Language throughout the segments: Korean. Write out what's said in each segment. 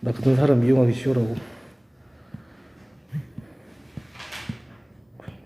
나 같은 사람 이용하기 쉬우라고.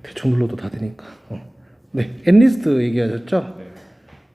대충 눌러도 다 되니까. 어. 네, 엔리스트 얘기하셨죠? 네.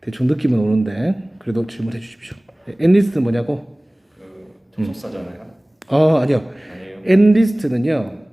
대충 느낌은 오는데 그래도 질문해 주십시오. 네, 엔리스트 뭐냐고? 그 접속사잖아요. 아 아니요. 아니에요. 엔리스트는요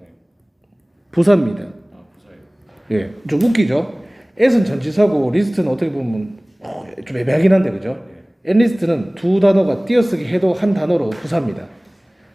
부사입니다. 아 부사예요. 예, 좀 웃기죠. S는 전치사고 리스트는 어떻게 보면 어, 좀 애매하긴 한데 그죠? 엔리스트는 두 단어가 띄어쓰기 해도 한 단어로 부사입니다.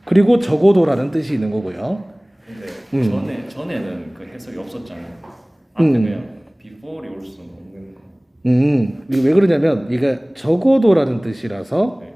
그리고 적어도라는 뜻이 있는 거고요. 근데 음. 전에 전에는 그 해석이 없었잖아요. 음. 앞에 그냥 before이 올 수는 없는 거. 음, 이거 왜 그러냐면 얘가 적어도라는 뜻이라서 네.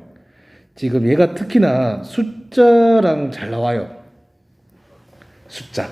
지금 얘가 특히나 숫자랑 잘 나와요. 숫자.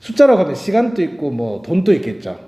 숫자라고 하면 시간도 있고 뭐 돈도 있겠죠.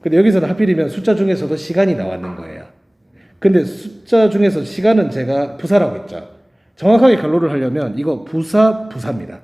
근데 여기서는 하필이면 숫자 중에서도 시간이 나왔는 거예요. 근데 숫자 중에서 시간은 제가 부사라고 했죠. 정확하게 결론을 하려면 이거 부사 부사입니다.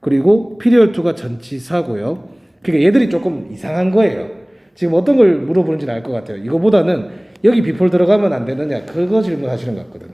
그리고 피리얼 투가 전치사고요. 그러니까 얘들이 조금 이상한 거예요. 지금 어떤 걸 물어보는지는 알 것 같아요. 이거보다는 여기 비폴 들어가면 안 되느냐 그거 질문하시는 것 같거든.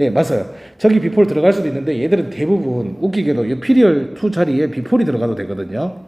예, 맞아요. 저기 비폴 들어갈 수도 있는데 얘들은 대부분 웃기게도 이 피리얼 투 자리에 비폴이 들어가도 되거든요.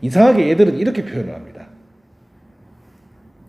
이상하게 얘들은 이렇게 표현을 합니다.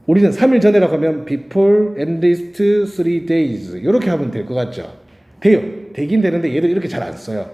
우리는 3일 전에라고 하면 before at least 3 days 이렇게 하면 될 것 같죠? 돼요. 되긴 되는데 얘들 이렇게 잘 안 써요.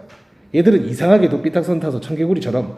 얘들은 이상하게도 삐딱선 타서 청개구리처럼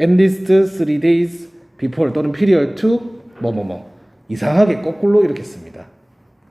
at least 3 days before 또는 period to 뭐뭐뭐 이상하게 거꾸로 이렇게 씁니다.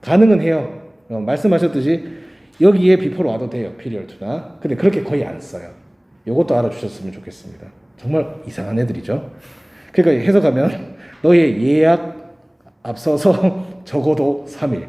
가능은 해요. 어, 말씀하셨듯이 여기에 before 와도 돼요. period to나. 근데 그렇게 거의 안 써요. 요것도 알아주셨으면 좋겠습니다. 정말 이상한 애들이죠. 그러니까 해석하면 너의 예약 앞서서 적어도 3일.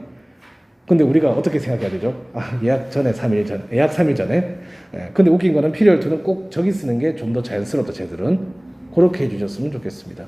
근데 우리가 어떻게 생각해야 되죠? 아, 예약 전에 3일 전, 예약 3일 전에. 예, 근데 웃긴 거는 필요할 때는 꼭 저기 쓰는 게 좀 더 자연스럽다, 쟤들은. 그렇게 해주셨으면 좋겠습니다.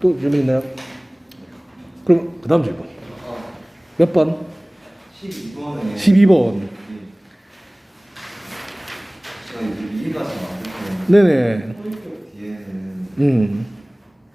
또 질문 있나요? 그럼 그 다음 질문. 몇 번? 12번에 12번. 제가 이제 이해가 잘안 되는 네네. 소유격 뒤에는 음.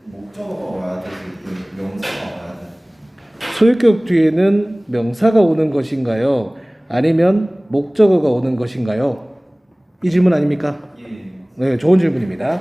목적어가 와야 되고 그 명사가 와야 돼. 소유격 뒤에는 명사가 오는 것인가요? 아니면 목적어가 오는 것인가요? 이 질문 아닙니까? 예. 네, 좋은 질문입니다.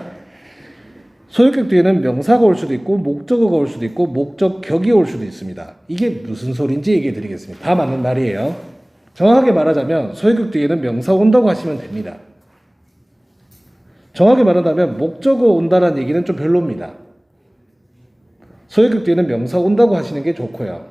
소유격 뒤에는 명사가 올 수도 있고 목적어가 올 수도 있고 목적격이 올 수도 있습니다. 이게 무슨 소린지 얘기해 드리겠습니다. 다 맞는 말이에요. 정확하게 말하자면 소유격 뒤에는 명사 온다고 하시면 됩니다. 정확하게 말한다면 목적어 온다는 얘기는 좀 별로입니다. 소유격 뒤에는 명사 온다고 하시는 게 좋고요.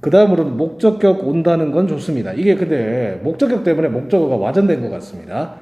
그 다음으로는 목적격 온다는 건 좋습니다. 이게 근데 목적격 때문에 목적어가 와전된 것 같습니다.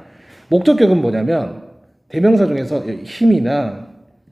목적격은 뭐냐면 대명사 중에서 힘이나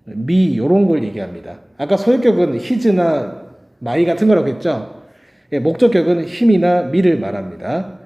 미 이런 걸 얘기합니다. 아까 소유격은 히즈나 마이 같은 거라고 했죠. 예, 목적격은 힘이나 미를 말합니다.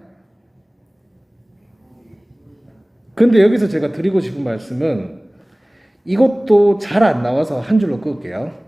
근데 여기서 제가 드리고 싶은 말씀은 이것도 잘 안 나와서 한 줄로 끌게요.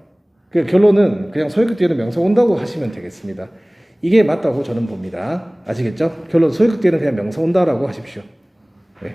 그 결론은 그냥 소유격 뒤에는 명사 온다고 하시면 되겠습니다. 이게 맞다고 저는 봅니다. 아시겠죠? 결론 소유격 뒤에는 그냥 명사 온다라고 하십시오. 네.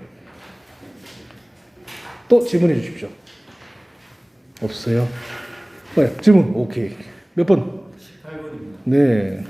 또 질문해 주십시오. 없어요? 네, 질문 오케이. 몇 번? 18번입니다. 네.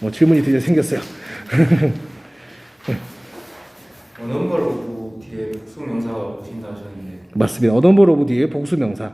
뭐 질문이 드디어 생겼어요. 어느 걸 보고 뒤에 복수 명사가 오신다 하셨는데 맞습니다. 어덤버 오브 뒤에 복수 명사.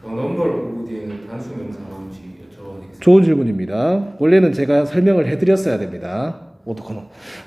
더 넘버를 보고 뒤에는 단수 명사가 혹시 여쭤봐도 되겠습니다. 좋은 질문입니다. 원래는 제가 설명을 해드렸어야 됩니다. 어떡하노?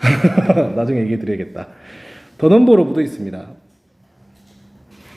나중에 얘기해 드려야겠다. 더 넘버로 묻어 있습니다.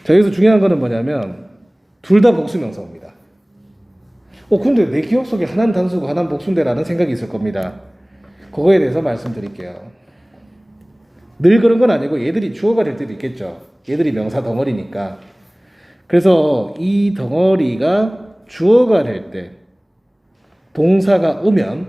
자, 여기서 중요한 거는 뭐냐면, 둘 다 복수명사입니다. 어, 근데 내 기억 속에 하나는 단수고 하나는 복수인데라는 생각이 있을 겁니다. 그거에 대해서 말씀드릴게요. 늘 그런 건 아니고 얘들이 주어가 될 때도 있겠죠. 얘들이 명사 덩어리니까. 그래서 이 덩어리가 주어가 될 때, 동사가 오면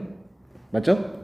맞죠?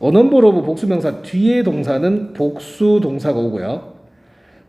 어넘버 오브 복수명사 뒤에 동사는 복수 동사가 오고요.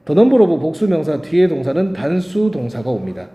더 넘버 오브 복수명사 뒤에 동사는 단수 동사가 옵니다.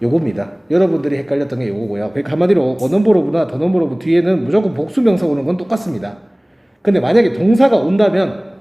요겁니다. 여러분들이 헷갈렸던 게 요거고요. 그러니까 한마디로 어넘버 오브나 더 넘버 오브 뒤에는 무조건 복수명사 오는 건 똑같습니다. 근데 만약에 동사가 온다면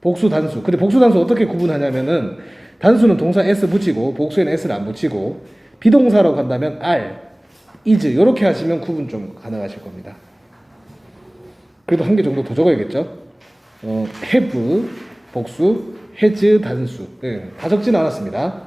복수 단수. 근데 복수 단수 어떻게 구분하냐면은 단수는 동사 s 붙이고 복수에는 s를 안 붙이고 비동사로 간다면 r, is 이렇게 하시면 구분 좀 가능하실 겁니다. 그래도 한 개 정도 더 적어야겠죠. 어, have 복수, has 단수. 예, 다 적지는 않았습니다.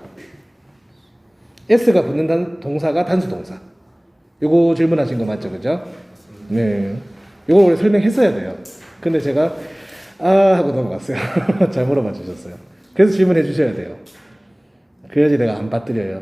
s가 붙는 단, 동사가 단수 동사. 요거 질문하신 거 맞죠, 그죠? 네. 요거 원래 설명했어야 돼요. 근데 제가 아 하고 넘어갔어요. 잘 물어봐 주셨어요. 그래서 질문해 주셔야 돼요. 그래야지 내가 안 빠뜨려요.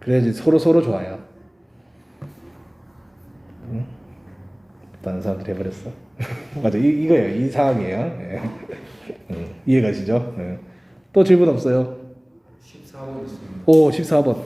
그래야지 서로 서로 좋아요. 다른 사람들 해버렸어. 맞아, 이, 이거예요. 이 상황이에요. 예. 응, 이해가시죠? 예. 또 질문 없어요? 14번 있습니다. 오, 14번.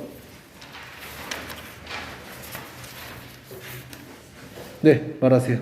네, 말하세요.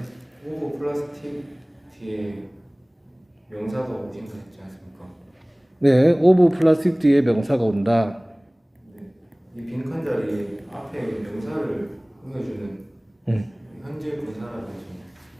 오버 플라스틱 뒤에 명사가 어딘가 있지 않습니까? 네, 오브 플라스틱 뒤에 명사가 온다. 이 빈칸 자리에 앞에 명사를 꾸며주는 음. 현재 분사라고 하죠.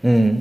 음.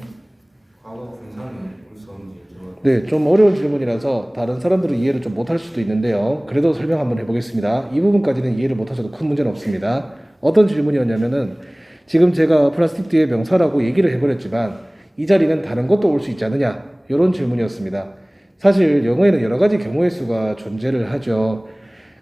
과거 분사는 올수 없는지 여쭤봐요. 네, 좀 어려운 질문이라서 다른 사람들은 이해를 좀 못할 수도 있는데요. 그래도 설명 한번 해보겠습니다. 이 부분까지는 이해를 못하셔도 큰 문제는 없습니다. 어떤 질문이었냐면은 지금 제가 플라스틱 뒤에 명사라고 얘기를 해버렸지만 이 자리는 다른 것도 올 수 있지 않느냐 이런 질문이었습니다. 사실 영어에는 여러 가지 경우의 수가 존재를 하죠.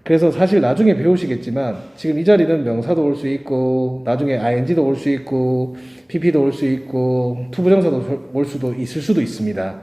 그래서 사실 나중에 배우시겠지만 지금 이 자리는 명사도 올 수 있고 나중에 ing도 올 수 있고 pp도 올 수 있고 투부정사도 올 수도 있을 수도 있습니다.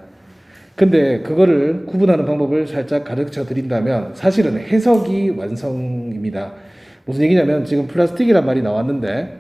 근데 그거를 구분하는 방법을 살짝 가르쳐 드린다면 사실은 해석이 완성입니다. 무슨 얘기냐면 지금 플라스틱이란 말이 나왔는데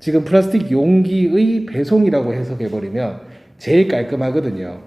지금 플라스틱 용기의 배송이라고 해석해 버리면 제일 깔끔하거든요.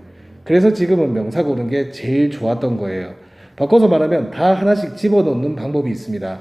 그래서 지금은 명사가 오는 게 제일 좋았던 거예요. 바꿔서 말하면 다 하나씩 집어넣는 방법이 있습니다.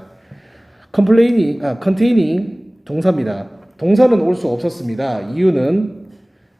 컴플레이닝, 아, 컨테이닝 동사입니다. 동사는 올 수 없었습니다. 이유는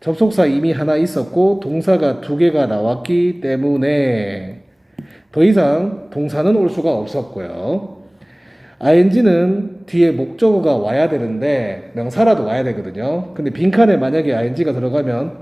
접속사 이미 하나 있었고 동사가 두 개가 나왔기 때문에 더 이상 동사는 올 수가 없었고요. ing는 뒤에 목적어가 와야 되는데 명사라도 와야 되거든요. 근데 빈칸에 만약에 ing가 들어가면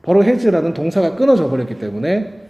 바로 has라는 동사가 끊어져 버렸기 때문에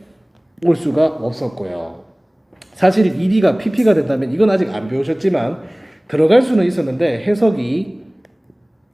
올 수가 없었고요. 사실 ed가 pp가 된다면 이건 아직 안 배우셨지만 들어갈 수는 있었는데 해석이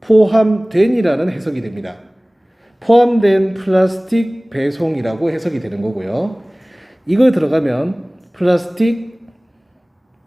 포함된이라는 해석이 됩니다. 포함된 플라스틱 배송이라고 해석이 되는 거고요. 이걸 들어가면 플라스틱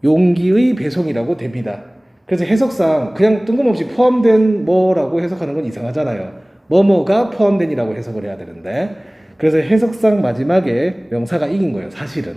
용기의 배송이라고 됩니다. 그래서 해석상 그냥 뜬금없이 포함된 뭐라고 해석하는 건 이상하잖아요. 뭐뭐가 포함된이라고 해석을 해야 되는데 그래서 해석상 마지막에 명사가 이긴 거예요. 사실은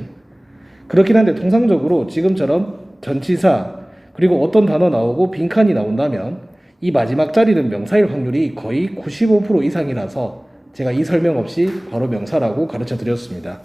그렇긴 한데 통상적으로 지금처럼 전치사 그리고 어떤 단어 나오고 빈칸이 나온다면 이 마지막 자리는 명사일 확률이 거의 95% 이상이라서 제가 이 설명 없이 바로 명사라고 가르쳐 드렸습니다.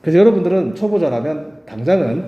그래서 여러분들은 초보자라면 당장은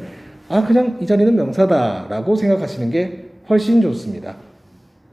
아 그냥 이 자리는 명사다 라고 생각하시는 게 훨씬 좋습니다.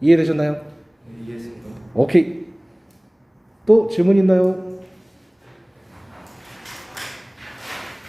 이해되셨나요? 네, 이해했습니다. 오케이. 또 질문 있나요?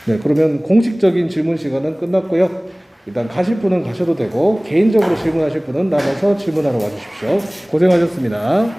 네, 그러면 공식적인 질문 시간은 끝났고요. 일단 가실 분은 가셔도 되고 개인적으로 질문하실 분은 나가서 질문하러 와주십시오. 고생하셨습니다.